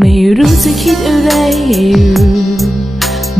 ไม่รู้จะคิดอะไรอยู่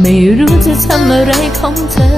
ไม่รู้จะทำอะไรของเธอ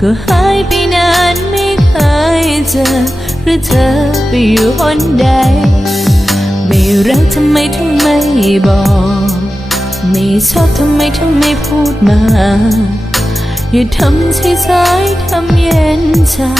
ก็หายไปนานไม่เคยเจอหรือเธอไปอยู่หนใด ไม่รักทำไมถึงไม่บอก ไม่ชอบทำไมถึงไม่พูดมา อย่าทำใจสายทำเย็นชา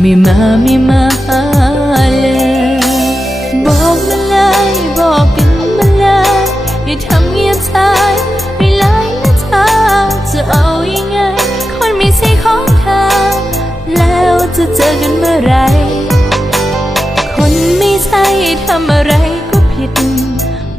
ไม่มาไม่มา เลยอย่ทำเงียบชายไปเลยนะเธอจะเอายังไง คนไม่ใช่ของเธอ แล้วจะเจอกันเมื่อไร คนไม่ใช่ทำอะไรก็ผิด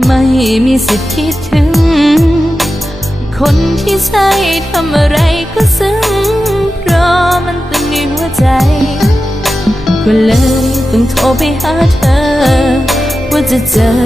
ไม่มีสิทธิ์คิดถึง คนที่ใช่ทำอะไรก็ซึ้งเพราะมันตึงในหัวใจ ก็เลยต้องโทรไปหาเธอ ว่าจะเจอ